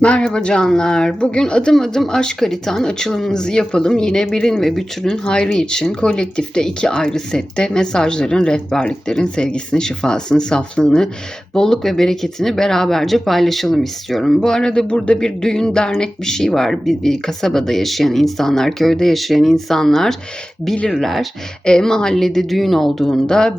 Merhaba canlar. Bugün adım adım aşk haritan açılımımızı yapalım. Yine birin ve bütünün hayrı için kolektifte iki ayrı sette mesajların, rehberliklerin, sevgisini, şifasını, saflığını, bolluk ve bereketini beraberce paylaşalım istiyorum. Bu arada burada bir düğün dernek bir şey var. Bir, bir kasabada yaşayan insanlar, köyde yaşayan insanlar bilirler. E, mahallede düğün olduğunda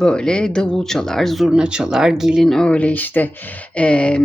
böyle davul çalar, zurna çalar, gelin öyle işte e,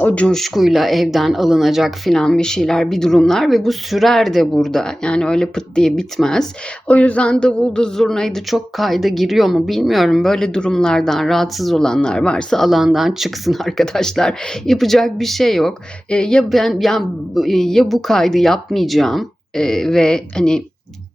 o coşkuyla evden alınacak filan bir şeyler, bir durumlar ve bu sürer de burada. Yani öyle pıt diye bitmez. O yüzden davuldu, zurnaydı çok kayda giriyor mu bilmiyorum. Böyle durumlardan rahatsız olanlar varsa alandan çıksın arkadaşlar. Yapacak bir şey yok. E, ya ben ya, ya bu kaydı yapmayacağım e, ve hani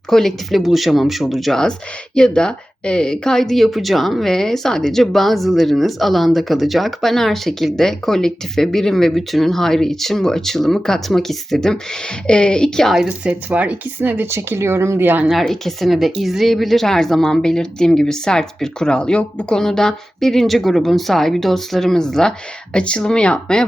kolektifle buluşamamış olacağız ya da e, kaydı yapacağım ve sadece bazılarınız alanda kalacak. Ben her şekilde kolektife, birim ve bütünün hayrı için bu açılımı katmak istedim. E, iki ayrı set var. İkisine de çekiliyorum diyenler ikisini de izleyebilir. Her zaman belirttiğim gibi sert bir kural yok. Bu konuda birinci grubun sahibi dostlarımızla açılımı yapmaya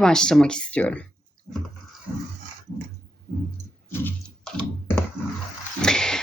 başlamak istiyorum.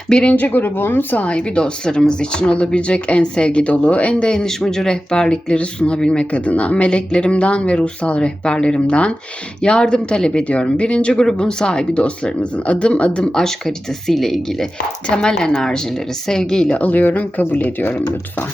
Birinci grubun sahibi dostlarımız için olabilecek en sevgi dolu, en dayanışmacı rehberlikleri sunabilmek adına meleklerimden ve ruhsal rehberlerimden yardım talep ediyorum. Birinci grubun sahibi dostlarımızın adım adım aşk haritası ile ilgili temel enerjileri sevgiyle alıyorum, kabul ediyorum lütfen.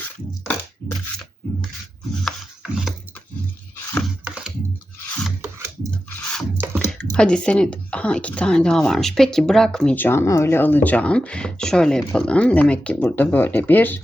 Hadi seni ha iki tane daha varmış. Peki bırakmayacağım. Öyle alacağım. Şöyle yapalım. Demek ki burada böyle bir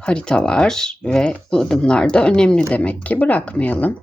harita var ve bu adımlar da önemli demek ki bırakmayalım.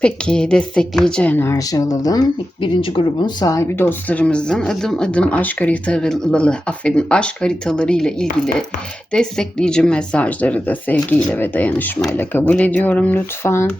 Peki destekleyici enerji alalım. Birinci grubun sahibi dostlarımızın adım adım aşk haritaları, affedin aşk haritaları ile ilgili destekleyici mesajları da sevgiyle ve dayanışmayla kabul ediyorum lütfen.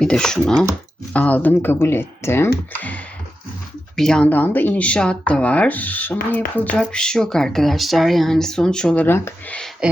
Bir de şunu aldım kabul ettim. Bir yandan da inşaat da var ama yapılacak bir şey yok arkadaşlar. Yani sonuç olarak e,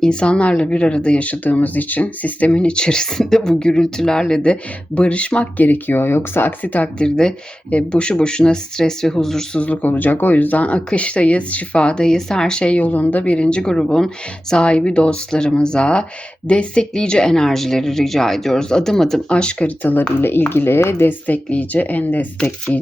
insanlarla bir arada yaşadığımız için sistemin içerisinde bu gürültülerle de barışmak gerekiyor. Yoksa aksi takdirde e, boşu boşuna stres ve huzursuzluk olacak. O yüzden akıştayız, şifadayız, her şey yolunda. Birinci grubun sahibi dostlarımıza destekleyici enerjileri rica ediyoruz. Adım adım aşk haritalarıyla ilgili destekleyici, en destekleyici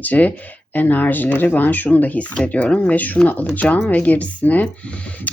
enerjileri ben şunu da hissediyorum ve şunu alacağım ve gerisini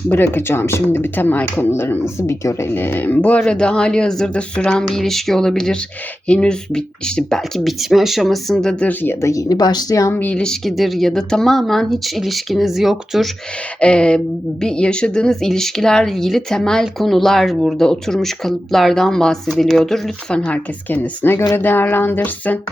bırakacağım. Şimdi bir temel konularımızı bir görelim. Bu arada hali hazırda süren bir ilişki olabilir. Henüz bit, işte belki bitme aşamasındadır ya da yeni başlayan bir ilişkidir ya da tamamen hiç ilişkiniz yoktur. Ee, bir yaşadığınız ilişkilerle ilgili temel konular burada oturmuş kalıplardan bahsediliyordur. Lütfen herkes kendisine göre değerlendirsin.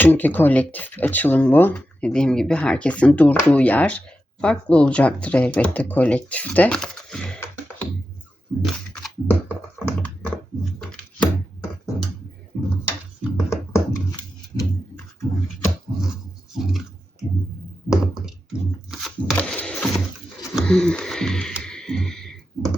Çünkü kolektif bir açılım bu. Dediğim gibi herkesin durduğu yer farklı olacaktır elbette kolektifte.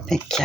Peki.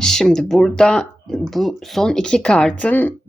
Şimdi burada bu son iki kartın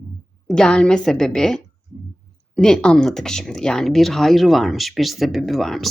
gelme sebebi ne anladık şimdi? Yani bir hayrı varmış, bir sebebi varmış.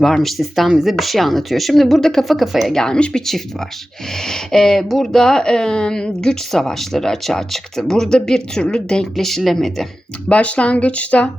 Varmış sistem bize bir şey anlatıyor. Şimdi burada kafa kafaya gelmiş bir çift var. Ee, burada e, güç savaşları açığa çıktı. Burada bir türlü denkleşilemedi. Başlangıçta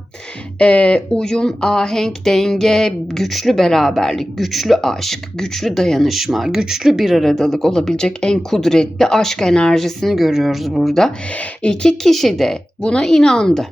e, uyum, ahenk, denge, güçlü beraberlik, güçlü aşk, güçlü dayanışma, güçlü bir aradalık olabilecek en kudretli aşk enerjisini görüyoruz burada. İki kişi de buna inandı.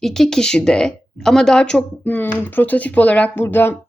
İki kişi de ama daha çok hmm, prototip olarak burada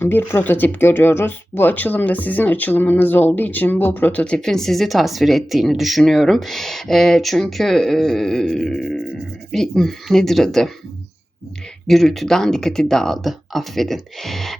bir prototip görüyoruz. Bu açılımda sizin açılımınız olduğu için bu prototipin sizi tasvir ettiğini düşünüyorum. E, çünkü e, nedir adı? Gürültüden dikkati dağıldı. Affedin.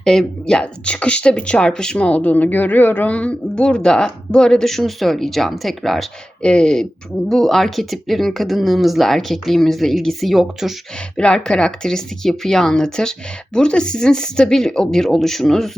E, ya çıkışta bir çarpışma olduğunu görüyorum. Burada bu arada şunu söyleyeceğim tekrar. E, bu arketiplerin kadınlığımızla erkekliğimizle ilgisi yoktur. Birer karakteristik yapıyı anlatır. Burada sizin stabil bir oluşunuz,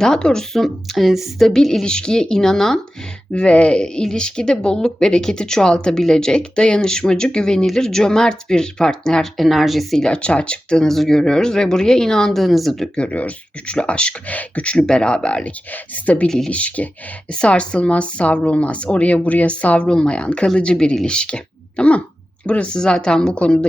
daha doğrusu e, stabil ilişkiye inanan ve ilişkide bolluk bereketi çoğaltabilecek, dayanışmacı, güvenilir, cömert bir partner enerjisiyle açığa çıktığınızı görüyoruz ve buraya inandığınızı görüyoruz. Güçlü aşk, güçlü beraberlik, stabil ilişki, sarsılmaz, savrulmaz, oraya buraya savrulmayan kalıcı bir ilişki. Tamam Burası zaten bu konuda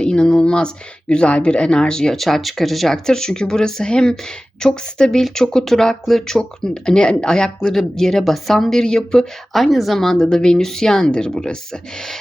inanılmaz güzel bir enerji açığa çıkaracaktır. Çünkü burası hem çok stabil, çok oturaklı, çok hani ayakları yere basan bir yapı. Aynı zamanda da Venüsyendir burası.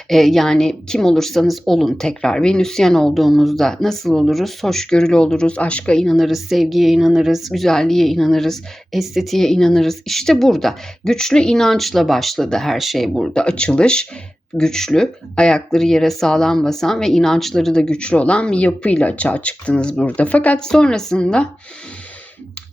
Ee, yani kim olursanız olun tekrar. Venüsyen olduğumuzda nasıl oluruz? Hoşgörülü oluruz, aşka inanırız, sevgiye inanırız, güzelliğe inanırız, estetiğe inanırız. İşte burada güçlü inançla başladı her şey burada. Açılış güçlü, ayakları yere sağlam basan ve inançları da güçlü olan bir yapıyla açığa çıktınız burada. Fakat sonrasında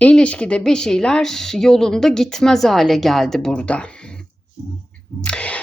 ilişkide bir şeyler yolunda gitmez hale geldi burada.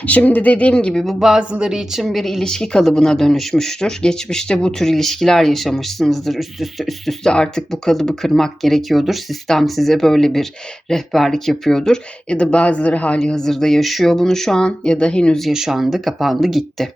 Şimdi dediğim gibi bu bazıları için bir ilişki kalıbına dönüşmüştür. Geçmişte bu tür ilişkiler yaşamışsınızdır. Üst üste üst üste artık bu kalıbı kırmak gerekiyordur. Sistem size böyle bir rehberlik yapıyordur. Ya da bazıları hali hazırda yaşıyor bunu şu an ya da henüz yaşandı, kapandı, gitti.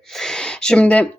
Şimdi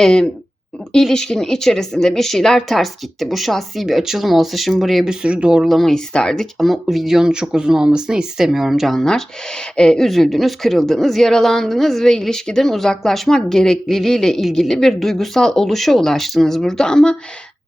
e, ilişkinin içerisinde bir şeyler ters gitti. Bu şahsi bir açılım olsa şimdi buraya bir sürü doğrulama isterdik ama videonun çok uzun olmasını istemiyorum canlar. Ee, üzüldünüz, kırıldınız, yaralandınız ve ilişkiden uzaklaşmak gerekliliğiyle ilgili bir duygusal oluşa ulaştınız burada ama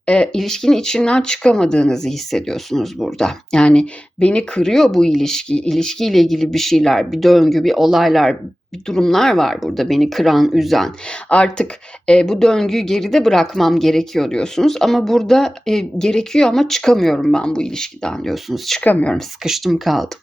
e, ilişkinin içinden çıkamadığınızı hissediyorsunuz burada. Yani beni kırıyor bu ilişki, ilişkiyle ilgili bir şeyler, bir döngü, bir olaylar, bir durumlar var burada beni kıran, üzen. Artık e, bu döngüyü geride bırakmam gerekiyor diyorsunuz ama burada e, gerekiyor ama çıkamıyorum ben bu ilişkiden diyorsunuz. Çıkamıyorum, sıkıştım kaldım.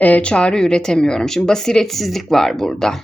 E, çare üretemiyorum. Şimdi basiretsizlik var burada.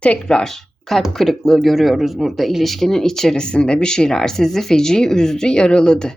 Tekrar kalp kırıklığı görüyoruz burada. İlişkinin içerisinde bir şeyler sizi feci üzdü, yaraladı.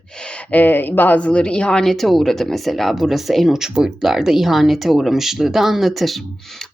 Ee, bazıları ihanete uğradı mesela. Burası en uç boyutlarda ihanete uğramışlığı da anlatır.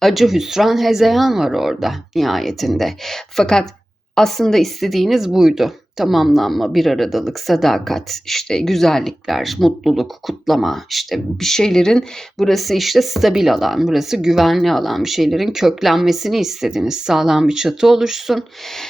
Acı, hüsran, hezeyan var orada nihayetinde. Fakat aslında istediğiniz buydu tamamlanma, bir aradalık, sadakat, işte güzellikler, mutluluk, kutlama, işte bir şeylerin burası işte stabil alan, burası güvenli alan, bir şeylerin köklenmesini istediniz. Sağlam bir çatı oluşsun.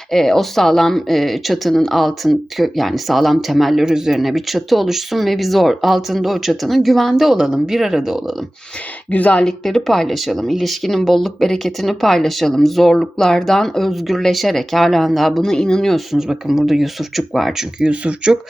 E, o sağlam e, çatının altın yani sağlam temeller üzerine bir çatı oluşsun ve biz or, altında o çatının güvende olalım, bir arada olalım. Güzellikleri paylaşalım, ilişkinin bolluk bereketini paylaşalım. Zorluklardan özgürleşerek halen daha buna inanıyorsunuz. Bakın burada Yusuf Yusufçuk var çünkü Yusufçuk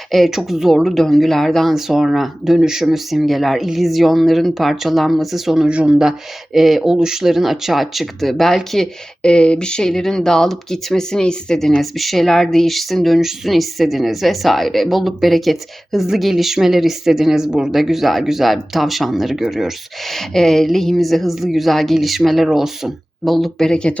e, çok zorlu döngülerden sonra dönüşümü simgeler, ilizyonların parçalanması sonucunda e, oluşların açığa çıktığı, belki e, bir şeylerin dağılıp gitmesini istediniz, bir şeyler değişsin, dönüşsün istediniz vesaire. Bolluk bereket, hızlı gelişmeler istediniz burada. Güzel güzel tavşanları görüyoruz. E, lehimize hızlı güzel gelişmeler olsun. Bolluk bereket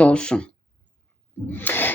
olsun.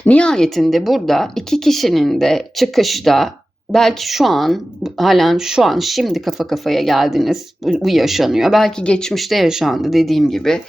Nihayetinde burada iki kişinin de çıkışta belki şu an halen şu an şimdi kafa kafaya geldiniz bu, yaşanıyor belki geçmişte yaşandı dediğim gibi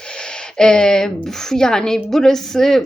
ee, yani burası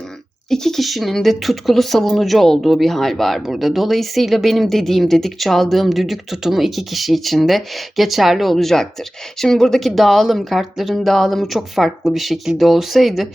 iki kişinin de tutkulu savunucu olduğu bir hal var burada. Dolayısıyla benim dediğim, dedik çaldığım düdük tutumu iki kişi için de geçerli olacaktır. Şimdi buradaki dağılım, kartların dağılımı çok farklı bir şekilde olsaydı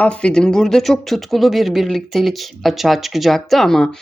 affedin burada çok tutkulu bir birliktelik açığa çıkacaktı ama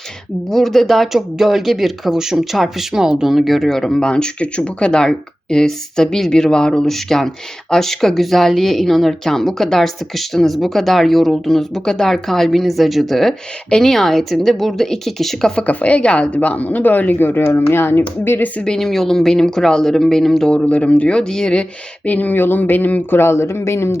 burada daha çok gölge bir kavuşum, çarpışma olduğunu görüyorum ben. Çünkü bu kadar e, stabil bir varoluşken, aşka, güzelliğe inanırken bu kadar sıkıştınız, bu kadar yoruldunuz, bu kadar kalbiniz acıdı. En nihayetinde burada iki kişi kafa kafaya geldi. Ben bunu böyle görüyorum. Yani birisi benim yolum, benim kurallarım, benim doğrularım diyor. Diğeri benim yolum, benim kurallarım, benim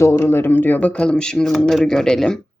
doğrularım diyor. Bakalım şimdi bunları görelim.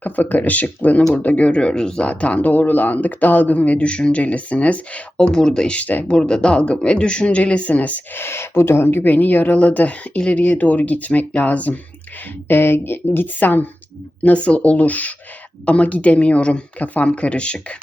Kafa karışıklığını burada görüyoruz zaten. Doğrulandık. Dalgın ve düşüncelisiniz. O burada işte. Burada dalgın ve düşüncelisiniz. Bu döngü beni yaraladı. İleriye doğru gitmek lazım. Ee, gitsem nasıl olur? Ama gidemiyorum. Kafam karışık.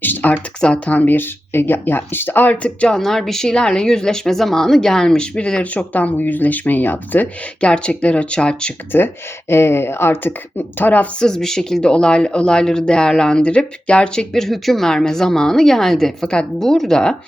İşte artık zaten bir e, ya, işte artık canlar bir şeylerle yüzleşme zamanı gelmiş. Birileri çoktan bu yüzleşmeyi yaptı. Gerçekler açığa çıktı. E, artık tarafsız bir şekilde olay, olayları değerlendirip gerçek bir hüküm verme zamanı geldi. Fakat burada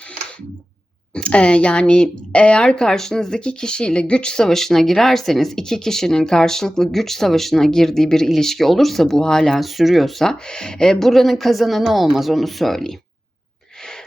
ee, yani eğer karşınızdaki kişiyle güç savaşına girerseniz iki kişinin karşılıklı güç savaşına girdiği bir ilişki olursa bu halen sürüyorsa e, buranın kazananı olmaz onu söyleyeyim.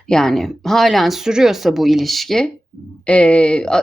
Yani halen sürüyorsa bu ilişki e,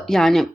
yani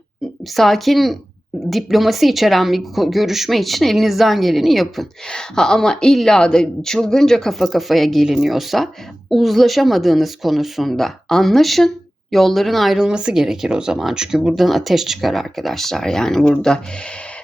sakin diplomasi içeren bir görüşme için elinizden geleni yapın. Ha, ama illa da çılgınca kafa kafaya geliniyorsa uzlaşamadığınız konusunda anlaşın yolların ayrılması gerekir o zaman. Çünkü buradan ateş çıkar arkadaşlar. Yani burada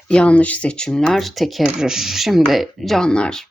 yanlış seçimler, tekerrür. Şimdi canlar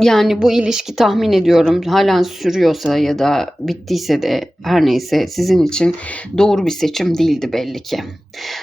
yani bu ilişki tahmin ediyorum halen sürüyorsa ya da bittiyse de her neyse sizin için doğru bir seçim değildi belli ki.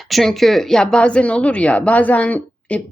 Çünkü ya bazen olur ya bazen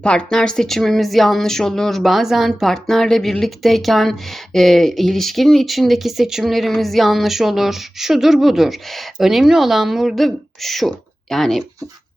partner seçimimiz yanlış olur. Bazen partnerle birlikteyken e, ilişkinin içindeki seçimlerimiz yanlış olur. Şudur budur. Önemli olan burada şu. Yani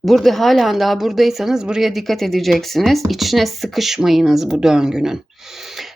burada halen daha buradaysanız buraya dikkat edeceksiniz. İçine sıkışmayınız bu döngünün.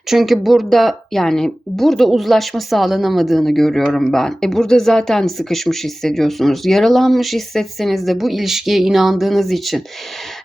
Çünkü burada yani burada uzlaşma sağlanamadığını görüyorum ben. E burada zaten sıkışmış hissediyorsunuz. Yaralanmış hissetseniz de bu ilişkiye inandığınız için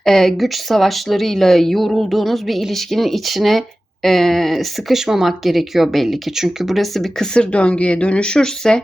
e, güç savaşlarıyla yorulduğunuz bir ilişkinin içine e, sıkışmamak gerekiyor belli ki. Çünkü burası bir kısır döngüye dönüşürse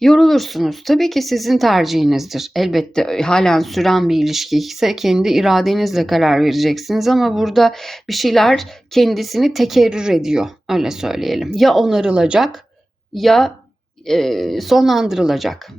yorulursunuz. Tabii ki sizin tercihinizdir. Elbette halen süren bir ilişki ise kendi iradenizle karar vereceksiniz ama burada bir şeyler kendisini tekerrür ediyor. Öyle söyleyelim. Ya onarılacak ya e, sonlandırılacak.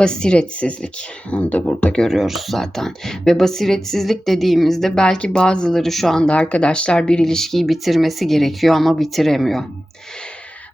Basiretsizlik. Onu da burada görüyoruz zaten. Ve basiretsizlik dediğimizde belki bazıları şu anda arkadaşlar bir ilişkiyi bitirmesi gerekiyor ama bitiremiyor.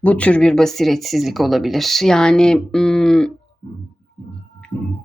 Bu tür bir basiretsizlik olabilir. Yani ım,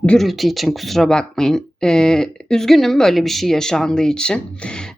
gürültü için kusura bakmayın. Ee, üzgünüm böyle bir şey yaşandığı için.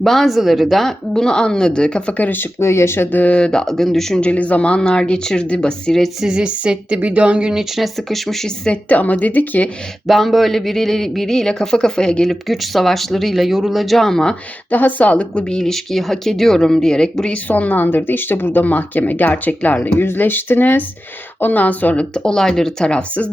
Bazıları da bunu anladı, kafa karışıklığı yaşadı, dalgın düşünceli zamanlar geçirdi, basiretsiz hissetti, bir döngünün içine sıkışmış hissetti ama dedi ki ben böyle biriyle, biriyle kafa kafaya gelip güç savaşlarıyla yorulacağıma daha sağlıklı bir ilişkiyi hak ediyorum diyerek burayı sonlandırdı. İşte burada mahkeme gerçeklerle yüzleştiniz. Ondan sonra olayları tarafsız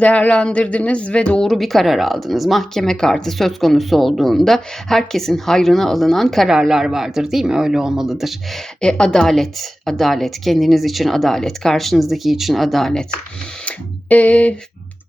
değerlendirdiniz ve doğru bir karar aldınız. Mahkeme kartı söz konusu olduğunda herkesin hayrına alınan kararlar vardır değil mi? Öyle olmalıdır. E, adalet, adalet, kendiniz için adalet, karşınızdaki için adalet. E,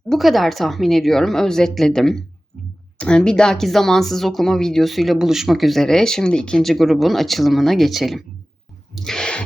bu kadar tahmin ediyorum, özetledim. E, bir dahaki zamansız okuma videosuyla buluşmak üzere. Şimdi ikinci grubun açılımına geçelim.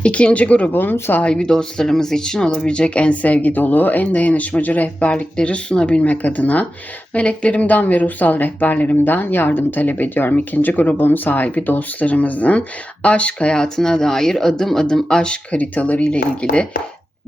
İkinci grubun sahibi dostlarımız için olabilecek en sevgi dolu, en dayanışmacı rehberlikleri sunabilmek adına meleklerimden ve ruhsal rehberlerimden yardım talep ediyorum. İkinci grubun sahibi dostlarımızın aşk hayatına dair adım adım aşk haritaları ile ilgili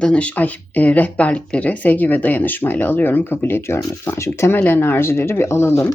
danış ay e, rehberlikleri sevgi ve dayanışmayla alıyorum kabul ediyorum lütfen. Şimdi temel enerjileri bir alalım.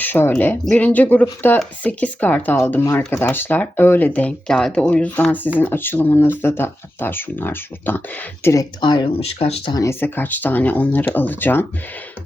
Şöyle birinci grupta 8 kart aldım arkadaşlar. Öyle denk geldi. O yüzden sizin açılımınızda da hatta şunlar şuradan direkt ayrılmış. Kaç tane ise kaç tane onları alacağım.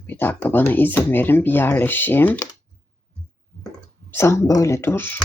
Bir dakika bana izin verin bir yerleşeyim. Sen böyle dur.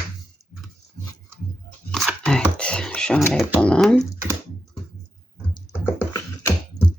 Evet şöyle yapalım.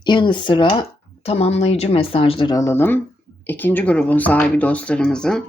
Yanı sıra tamamlayıcı mesajları alalım ikinci grubun sahibi dostlarımızın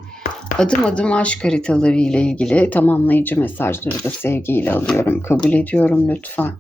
adım adım aşk haritaları ile ilgili tamamlayıcı mesajları da sevgiyle alıyorum. Kabul ediyorum lütfen.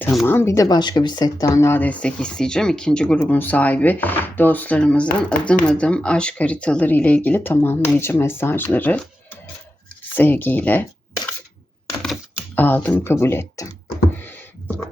Tamam. Bir de başka bir setten daha destek isteyeceğim. İkinci grubun sahibi dostlarımızın adım adım aşk haritaları ile ilgili tamamlayıcı mesajları sevgiyle aldım, kabul ettim.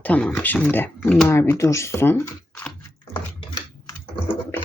Tamam şimdi bunlar bir dursun.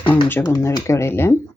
Önce bunları görelim.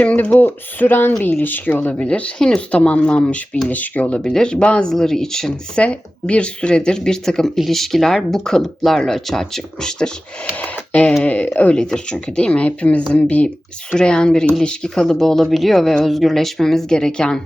Şimdi bu süren bir ilişki olabilir. Henüz tamamlanmış bir ilişki olabilir. Bazıları içinse bir süredir bir takım ilişkiler bu kalıplarla açığa çıkmıştır. Ee, öyledir çünkü değil mi? Hepimizin bir süreyen bir ilişki kalıbı olabiliyor ve özgürleşmemiz gereken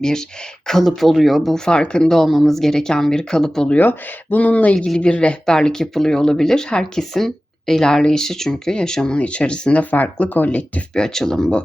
bir kalıp oluyor. Bu farkında olmamız gereken bir kalıp oluyor. Bununla ilgili bir rehberlik yapılıyor olabilir. Herkesin ilerleyişi çünkü yaşamın içerisinde farklı kolektif bir açılım bu.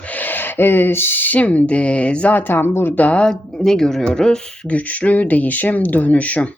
Ee, şimdi zaten burada ne görüyoruz? Güçlü değişim, dönüşüm.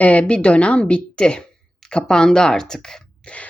Ee, bir dönem bitti. Kapandı artık.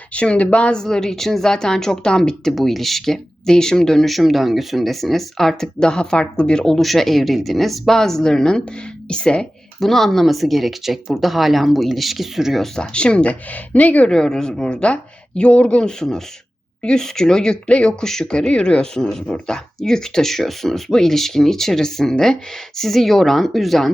Şimdi bazıları için zaten çoktan bitti bu ilişki. Değişim dönüşüm döngüsündesiniz. Artık daha farklı bir oluşa evrildiniz. Bazılarının ise bunu anlaması gerekecek burada halen bu ilişki sürüyorsa. Şimdi ne görüyoruz burada? Yorgunsunuz. 100 kilo yükle yokuş yukarı yürüyorsunuz burada. Yük taşıyorsunuz. Bu ilişkinin içerisinde sizi yoran, üzen,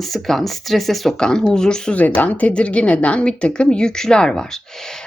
sıkan, strese sokan, huzursuz eden, tedirgin eden bir takım yükler var.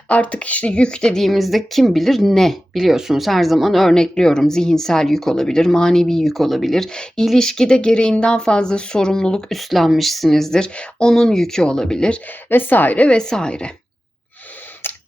Artık işte yük dediğimizde kim bilir ne biliyorsunuz her zaman örnekliyorum. Zihinsel yük olabilir, manevi yük olabilir. İlişkide gereğinden fazla sorumluluk üstlenmişsinizdir. Onun yükü olabilir vesaire vesaire.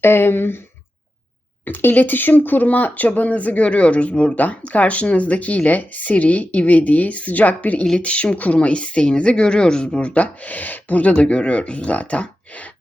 Eee İletişim kurma çabanızı görüyoruz burada. Karşınızdakiyle seri, ivedi, sıcak bir iletişim kurma isteğinizi görüyoruz burada. Burada da görüyoruz zaten.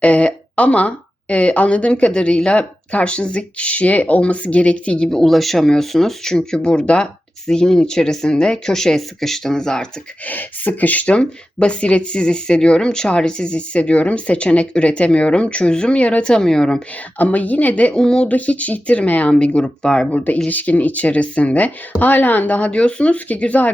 Ee, ama e, anladığım kadarıyla karşınızdaki kişiye olması gerektiği gibi ulaşamıyorsunuz. Çünkü burada zihnin içerisinde köşeye sıkıştınız artık. Sıkıştım, basiretsiz hissediyorum, çaresiz hissediyorum, seçenek üretemiyorum, çözüm yaratamıyorum. Ama yine de umudu hiç yitirmeyen bir grup var burada ilişkinin içerisinde. Halen daha diyorsunuz ki güzel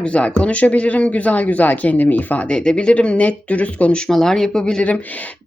güzel konuşabilirim, güzel güzel kendimi ifade edebilirim, net dürüst konuşmalar yapabilirim.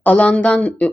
Alandan e,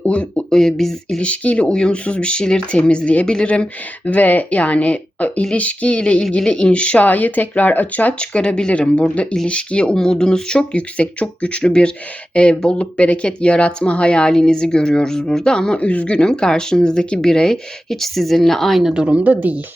e, biz ilişkiyle uyumsuz bir şeyleri temizleyebilirim ve yani ilişkiyle ilgili inşayı tekrar açığa çıkarabilirim. Burada ilişkiye umudunuz çok yüksek, çok güçlü bir e, bolluk bereket yaratma hayalinizi görüyoruz burada ama üzgünüm karşınızdaki birey hiç sizinle aynı durumda değil.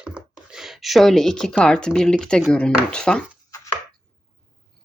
Şöyle iki kartı birlikte görün lütfen.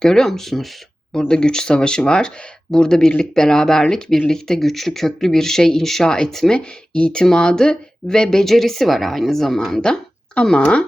Görüyor musunuz? Burada güç savaşı var. Burada birlik, beraberlik, birlikte güçlü, köklü bir şey inşa etme, itimadı ve becerisi var aynı zamanda. Ama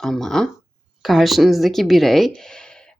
ama karşınızdaki birey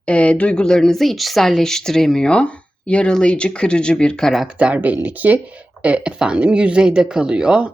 e, duygularınızı içselleştiremiyor. Yaralayıcı, kırıcı bir karakter belli ki. E, efendim yüzeyde kalıyor.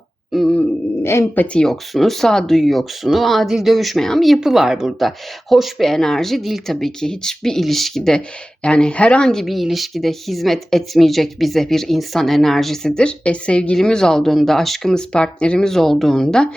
Empati yoksunu, sağduyu yoksunu, adil dövüşmeyen bir yapı var burada. Hoş bir enerji değil tabii ki. Hiçbir ilişkide yani herhangi bir ilişkide hizmet etmeyecek bize bir insan enerjisidir. E, sevgilimiz olduğunda, aşkımız, partnerimiz olduğunda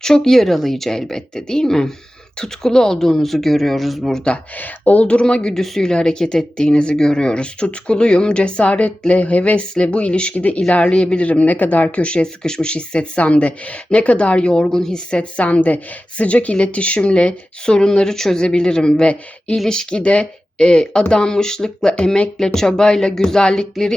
çok yaralayıcı elbette değil mi? Tutkulu olduğunuzu görüyoruz burada. Oldurma güdüsüyle hareket ettiğinizi görüyoruz. Tutkuluyum, cesaretle, hevesle bu ilişkide ilerleyebilirim. Ne kadar köşeye sıkışmış hissetsem de, ne kadar yorgun hissetsem de sıcak iletişimle sorunları çözebilirim ve ilişkide e, adanmışlıkla, emekle, çabayla güzellikleri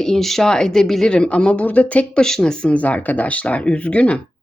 inşa edebilirim. Ama burada tek başınasınız arkadaşlar. Üzgünüm.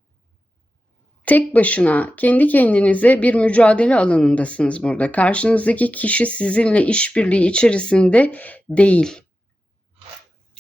Tek başına kendi kendinize bir mücadele alanındasınız burada. Karşınızdaki kişi sizinle işbirliği içerisinde değil.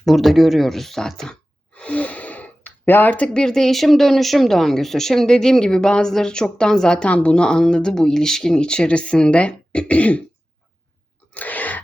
Burada görüyoruz zaten. Ve artık bir değişim dönüşüm döngüsü. Şimdi dediğim gibi bazıları çoktan zaten bunu anladı bu ilişkin içerisinde.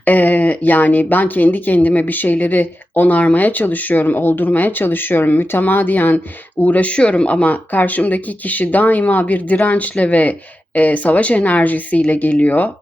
Ee, yani ben kendi kendime bir şeyleri onarmaya çalışıyorum, oldurmaya çalışıyorum, mütemadiyen uğraşıyorum ama karşımdaki kişi daima bir dirençle ve e, savaş enerjisiyle geliyor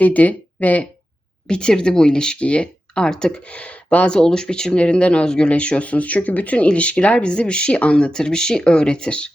dedi ve bitirdi bu ilişkiyi. Artık bazı oluş biçimlerinden özgürleşiyorsunuz. Çünkü bütün ilişkiler bize bir şey anlatır, bir şey öğretir.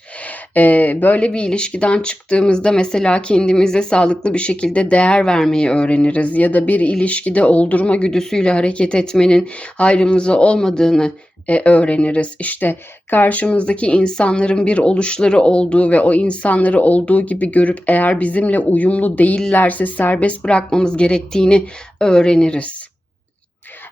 Ee, böyle bir ilişkiden çıktığımızda mesela kendimize sağlıklı bir şekilde değer vermeyi öğreniriz. Ya da bir ilişkide oldurma güdüsüyle hareket etmenin hayrımıza olmadığını e, öğreniriz. İşte karşımızdaki insanların bir oluşları olduğu ve o insanları olduğu gibi görüp eğer bizimle uyumlu değillerse serbest bırakmamız gerektiğini öğreniriz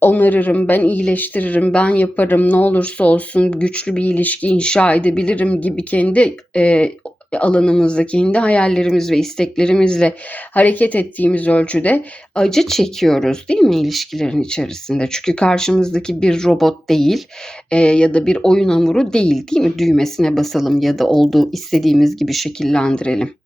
onarırım, ben iyileştiririm, ben yaparım, ne olursa olsun güçlü bir ilişki inşa edebilirim gibi kendi e, alanımızdaki kendi hayallerimiz ve isteklerimizle hareket ettiğimiz ölçüde acı çekiyoruz değil mi ilişkilerin içerisinde? Çünkü karşımızdaki bir robot değil e, ya da bir oyun hamuru değil değil mi? Düğmesine basalım ya da olduğu istediğimiz gibi şekillendirelim.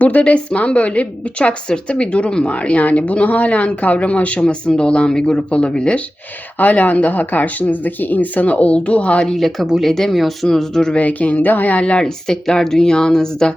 Burada resmen böyle bıçak sırtı bir durum var. Yani bunu halen kavrama aşamasında olan bir grup olabilir. Halen daha karşınızdaki insanı olduğu haliyle kabul edemiyorsunuzdur ve kendi hayaller, istekler dünyanızda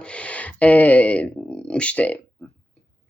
e, işte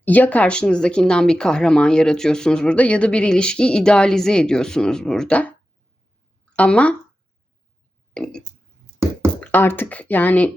ya karşınızdakinden bir kahraman yaratıyorsunuz burada ya da bir ilişkiyi idealize ediyorsunuz burada. Ama artık yani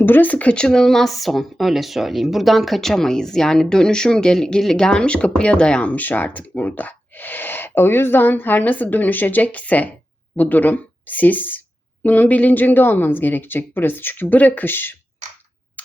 Burası kaçınılmaz son, öyle söyleyeyim. Buradan kaçamayız. Yani dönüşüm gel, gel, gelmiş kapıya dayanmış artık burada. O yüzden her nasıl dönüşecekse bu durum, siz bunun bilincinde olmanız gerekecek burası. Çünkü bırakış,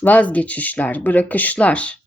vazgeçişler, bırakışlar,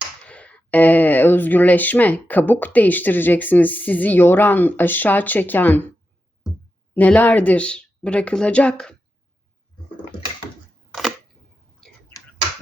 ee, özgürleşme, kabuk değiştireceksiniz. Sizi yoran, aşağı çeken nelerdir bırakılacak.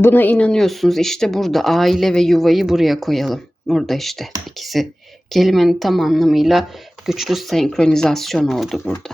Buna inanıyorsunuz. İşte burada aile ve yuvayı buraya koyalım. Burada işte ikisi kelimenin tam anlamıyla güçlü senkronizasyon oldu burada.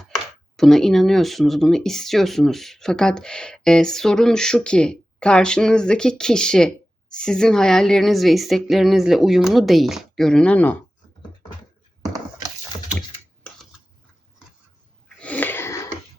Buna inanıyorsunuz, bunu istiyorsunuz. Fakat e, sorun şu ki karşınızdaki kişi sizin hayalleriniz ve isteklerinizle uyumlu değil. Görünen o.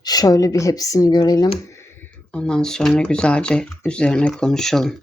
Şöyle bir hepsini görelim. Ondan sonra güzelce üzerine konuşalım.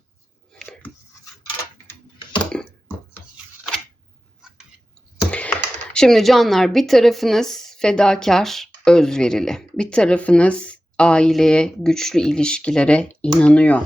Şimdi canlar bir tarafınız fedakar, özverili. Bir tarafınız aileye, güçlü ilişkilere inanıyor.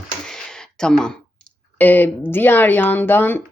Tamam. Ee, diğer yandan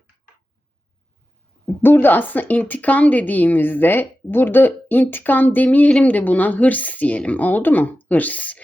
burada aslında intikam dediğimizde burada intikam demeyelim de buna hırs diyelim. Oldu mu? Hırs.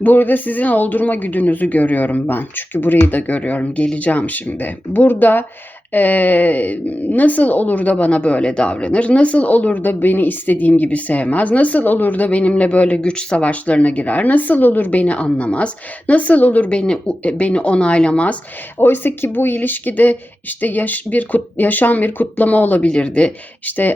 Burada sizin oldurma güdünüzü görüyorum ben. Çünkü burayı da görüyorum. Geleceğim şimdi. Burada ee, nasıl olur da bana böyle davranır? Nasıl olur da beni istediğim gibi sevmez? Nasıl olur da benimle böyle güç savaşlarına girer? Nasıl olur beni anlamaz? Nasıl olur beni beni onaylamaz? Oysa ki bu ilişkide işte yaş, bir kut, yaşam bir kutlama olabilirdi. İşte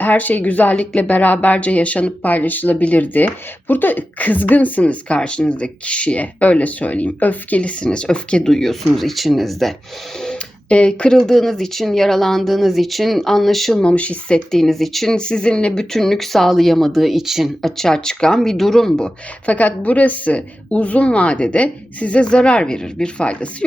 her şey güzellikle beraberce yaşanıp paylaşılabilirdi. Burada kızgınsınız karşınızdaki kişiye. Öyle söyleyeyim. Öfkelisiniz. Öfke duyuyorsunuz içinizde e, kırıldığınız için, yaralandığınız için, anlaşılmamış hissettiğiniz için, sizinle bütünlük sağlayamadığı için açığa çıkan bir durum bu. Fakat burası uzun vadede size zarar verir. Bir faydası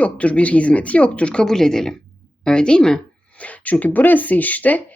yoktur, bir hizmeti yoktur. Kabul edelim. Öyle değil mi? Çünkü burası işte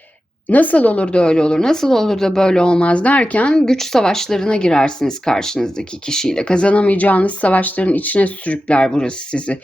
Nasıl olur da öyle olur, nasıl olur da böyle olmaz derken güç savaşlarına girersiniz karşınızdaki kişiyle. Kazanamayacağınız savaşların içine sürükler burası sizi.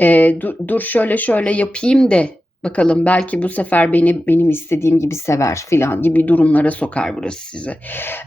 E, dur, dur şöyle şöyle yapayım de bakalım belki bu sefer beni benim istediğim gibi sever filan gibi durumlara sokar burası sizi.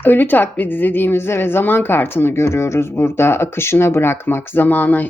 Ölü taklidi dediğimizde ve zaman kartını görüyoruz burada. Akışına bırakmak, zamana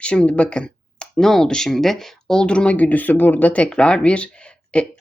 şimdi bakın ne oldu şimdi? Oldurma güdüsü burada tekrar bir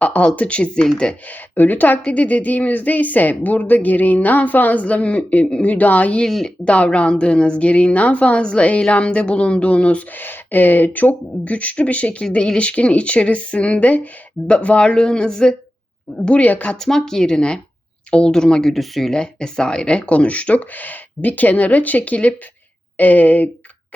altı çizildi. Ölü taklidi dediğimizde ise burada gereğinden fazla e, müdahil davrandığınız, gereğinden fazla eylemde bulunduğunuz, e, çok güçlü bir şekilde ilişkinin içerisinde varlığınızı buraya katmak yerine oldurma güdüsüyle vesaire konuştuk. Bir kenara çekilip e,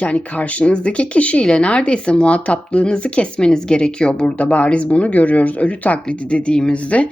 yani karşınızdaki kişiyle neredeyse muhataplığınızı kesmeniz gerekiyor burada. Bariz bunu görüyoruz ölü taklidi dediğimizde.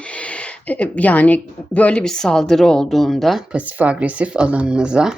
E, yani böyle bir saldırı olduğunda pasif agresif alanınıza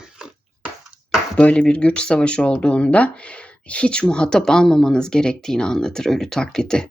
böyle bir güç savaşı olduğunda hiç muhatap almamanız gerektiğini anlatır ölü taklidi.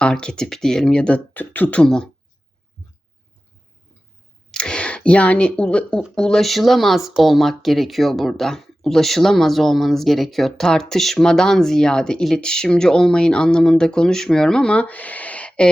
Arketip diyelim ya da tutumu. Yani ulaşılamaz olmak gerekiyor burada ulaşılamaz olmanız gerekiyor. Tartışmadan ziyade iletişimci olmayın anlamında konuşmuyorum ama e,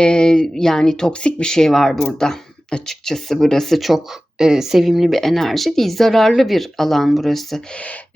yani toksik bir şey var burada açıkçası. Burası çok e, sevimli bir enerji değil, zararlı bir alan burası.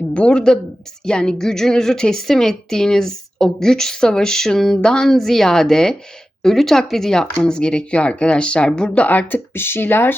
Burada yani gücünüzü teslim ettiğiniz o güç savaşından ziyade ölü taklidi yapmanız gerekiyor arkadaşlar. Burada artık bir şeyler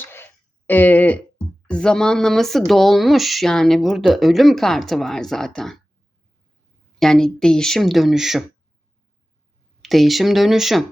e, zamanlaması dolmuş yani burada ölüm kartı var zaten. Yani değişim dönüşüm. Değişim dönüşüm.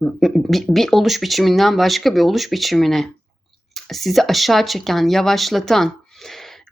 Bir, bir oluş biçiminden başka bir oluş biçimine sizi aşağı çeken, yavaşlatan,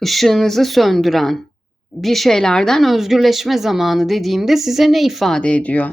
ışığınızı söndüren bir şeylerden özgürleşme zamanı dediğimde size ne ifade ediyor?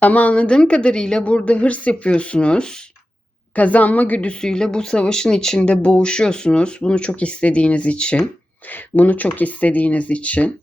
Ama anladığım kadarıyla burada hırs yapıyorsunuz. Kazanma güdüsüyle bu savaşın içinde boğuşuyorsunuz. Bunu çok istediğiniz için. Bunu çok istediğiniz için.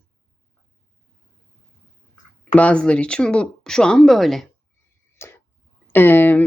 Bazıları için bu şu an böyle. Ee,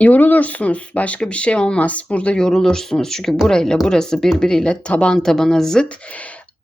yorulursunuz. Başka bir şey olmaz. Burada yorulursunuz. Çünkü burayla burası birbiriyle taban tabana zıt.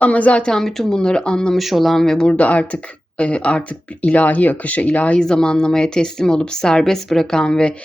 Ama zaten bütün bunları anlamış olan ve burada artık artık ilahi akışa, ilahi zamanlamaya teslim olup serbest bırakan ve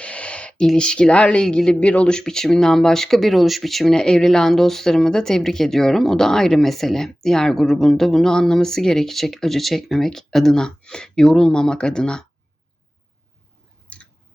ilişkilerle ilgili bir oluş biçiminden başka bir oluş biçimine evrilen dostlarımı da tebrik ediyorum. O da ayrı mesele. Diğer grubunda bunu anlaması gerekecek acı çekmemek adına, yorulmamak adına.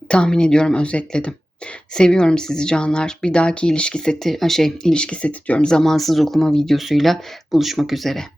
Tahmin ediyorum özetledim. Seviyorum sizi canlar. Bir dahaki ilişki seti, şey ilişki seti diyorum zamansız okuma videosuyla buluşmak üzere.